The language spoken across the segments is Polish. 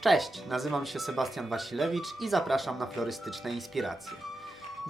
Cześć, nazywam się Sebastian Wasilewicz i zapraszam na florystyczne inspiracje.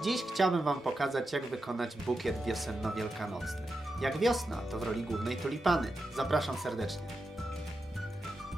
Dziś chciałbym Wam pokazać, jak wykonać bukiet wiosenno-wielkanocny. Jak wiosna, to w roli głównej tulipany. Zapraszam serdecznie.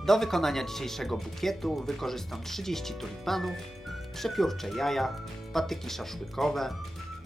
Do wykonania dzisiejszego bukietu wykorzystam 30 tulipanów, przepiórcze jaja, patyki szaszłykowe,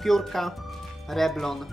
piórka, reblon,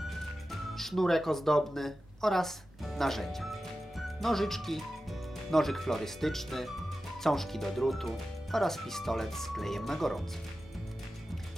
sznurek ozdobny oraz narzędzia. Nożyczki, nożyk florystyczny, cążki do drutu oraz pistolet z klejem na gorąco.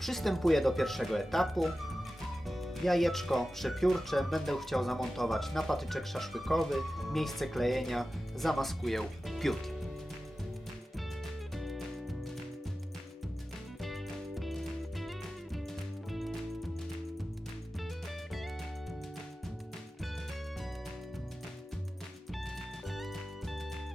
Przystępuję do pierwszego etapu. Jajeczko przepiórcze będę chciał zamontować na patyczek szaszłykowy. Miejsce klejenia zamaskuję piórkiem.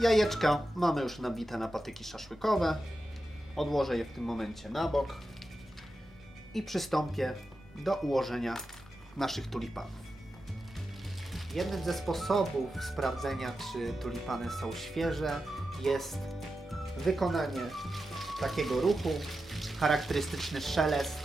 Jajeczka mamy już nabite na patyki szaszłykowe. Odłożę je w tym momencie na bok i przystąpię do ułożenia naszych tulipanów. Jednym ze sposobów sprawdzenia, czy tulipany są świeże, jest wykonanie takiego ruchu. Charakterystyczny szelest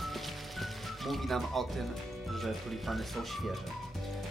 mówi nam o tym, że tulipany są świeże.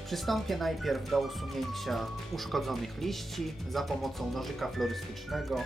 Przystąpię najpierw do usunięcia uszkodzonych liści za pomocą nożyka florystycznego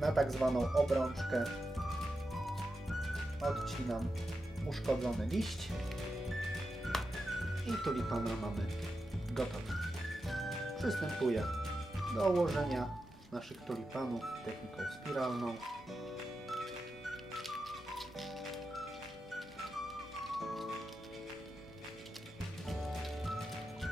na tak zwaną obrączkę. Odcinam uszkodzony liść i tulipana mamy gotowy. Przystępuję do ułożenia naszych tulipanów techniką spiralną.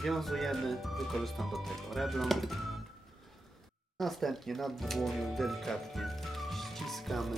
Związujemy, wykorzystam do tego reblon. Następnie nad dłonią delikatnie ściskamy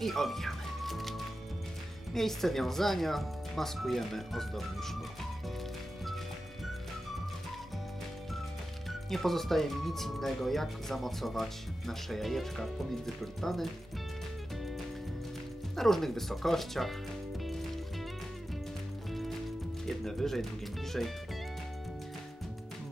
i owijamy. Miejsce wiązania maskujemy ozdobnym sznurkiem. Nie pozostaje mi nic innego jak zamocować nasze jajeczka pomiędzy tulipany na różnych wysokościach, jedne wyżej, drugie niżej.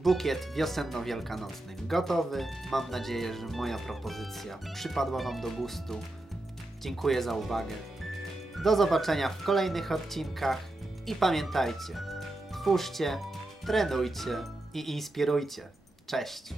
Bukiet wiosenno-wielkanocny gotowy. Mam nadzieję, że moja propozycja przypadła Wam do gustu. Dziękuję za uwagę. Do zobaczenia w kolejnych odcinkach i pamiętajcie, twórzcie, trenujcie i inspirujcie. Cześć!